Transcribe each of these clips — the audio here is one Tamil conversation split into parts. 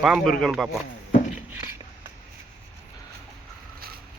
பாம்பு இருக்குன்னு பார்ப்போம்.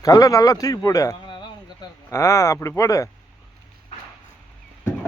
கல்லை நல்லா தூக்கி போடு. ஆ அப்படி போடு.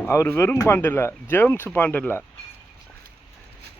அவர் வெறும் பாண்டு இல்லை ஜேம்ஸ் பாண்டு இல்லை.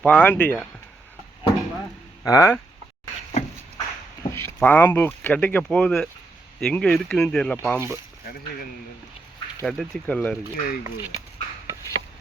பாண்டியன். ஆ? பாம்பு கிடைக்க போகுது. எங்கே இருக்குதுன்னு தெரியல பாம்பு. கடைச்சி கல்ல இருக்கு.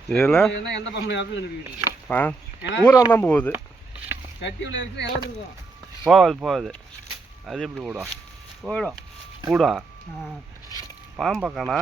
இதில்? என்ன எந்த பம்பளை ஆப்பிள் கண்டுபிடிக்கிறது ஆ ஏன்னா ஊரா தான் போகுது. போகாது போகாது. அது எப்படி போடும்? போயிடும். கூடா. பாம்பா காணா?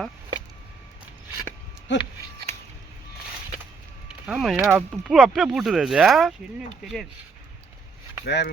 ஆமாய்யா அப்ப பூ அப்பயே பூட்டுது அது சின்ன தெரியாது.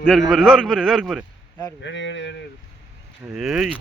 இதோ இருக்கு பாரு இதோ இருக்கு பாரு இதோ இருக்கு பாரு. ஏய்.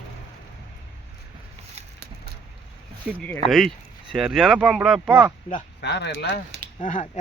ஏய் சரியான பாம்புடாப்பா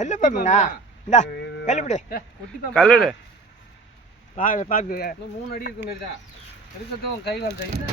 எல்ல பாம்புங்க இந்தா கல்லுபிடி கல்லுடு. பா பார்த்து மூணு அடி இருக்கு மாதிரி தான் எடுக்கிறதும் கை கால் தைட்டு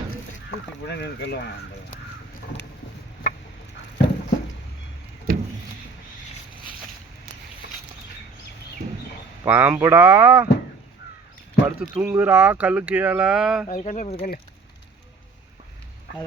பாம்புடா. படுத்து தூங்குறா கல்லு கீழே. அது கல்லு?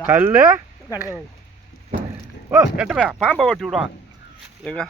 கல்லு கல்லு ஓ எட்டவையா பாம்பை ஓட்டி விடுவான். எங்க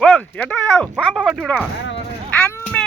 ஓ எட்டவையா பாம்பை வேற வர அம்மே!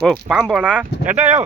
ஓ பாம்போனா? எட்டையோ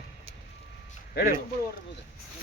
எடு.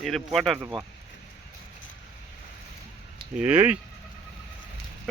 இது போட்டோ எடுத்துப்போம் ஏய்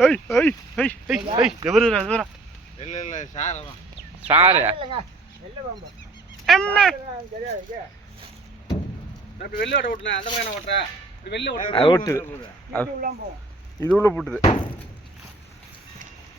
ஏய் ஏய் ஏய் ஏய் ஏய் எவரு எவரா இல்லை இல்லை சார் சாரு. அம்மா! அப்படி வெளில ஓட்ட ஓட்டுனேன். அந்த மாதிரி ஓட்டுற? ஓட்டுது. இது உள்ள போட்டுது.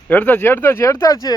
எடுத்தாச்சு எடுத்தாச்சு எடுத்தாச்சு.